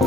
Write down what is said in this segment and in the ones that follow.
ครั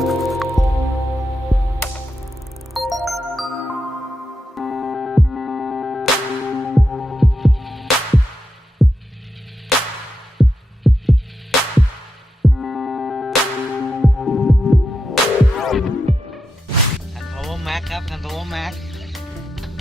บคันโทแม็ก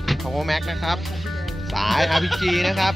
คันโทแม็กนะครับ สาย RPG นะครับ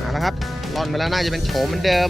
มาแล้วครับ ร่อนไปแล้วน่าจะเป็นโฉมเหมือนเดิม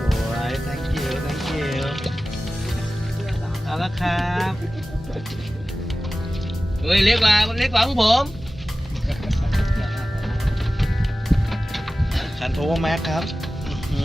สวย thank you thank you เอาละครับเฮ้ยเล็กกว่ามันเล็กกว่าของผมคันโทแม็กครับ อื้อหื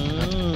อ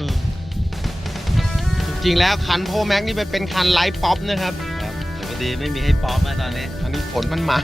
จริงๆแล้วคัน Power Max นี่เป็นเป็นคันไลฟ์ป๊อปนะครับครับแต่พอดีไม่มีให้ป๊อปนะตอนนี้ อันนี้ฝนมันมา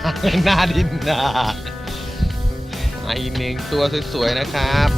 หน้าดินนามาอีกหนึ่งตัวสวยๆนะครับ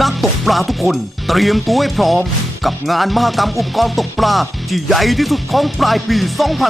นักตกปลาทุกคนเตรียมตัวให้พร้อม กับงานมหกรรมอุปกรณ์ตกปลา ที่ใหญ่ที่สุดของปลายปี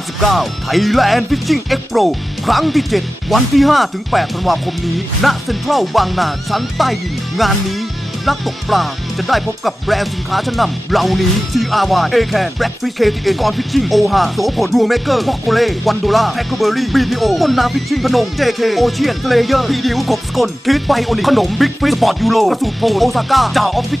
2019 Thailand Fishing Expo ครั้งที่ 7 วันที่5ถึง8ธันวาคมนี้ ณ เซ็นทรัลบางนาชั้นใต้ดิน งานนี้ นักตกปลา จะได้พบกับแบรนด์สินค้าชั้นนำเหล่านี้ TR1 a c a n Blackfish KTN กอนฟิชชิ่งโอฮาโสผลดัวเมเกอร์มอกโกเล่วันโดล่าแฮกเกอร์เบอรี่ BPO ต้นน้ำฟิชชิ่งพนง JK โอเชียนเลเยอร์พีดิวกบสกลคิดไบโอนิขนมบิ๊กฟิสสปอร์ตยูโรกระสูตรโพลโอซาก้าจ่าออฟฟิช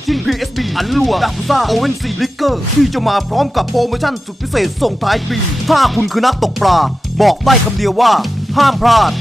ชิ่ง PSB อันลัวดาคุซ่าโอเวนซีลิกเกอร์ที่จะมาพร้อมกับโปรโมชั่นสุดพิเศษส่งท้ายปีถ้าคุณคือนักตกปลาบอกได้คำเดียวว่า ห้ามพลาด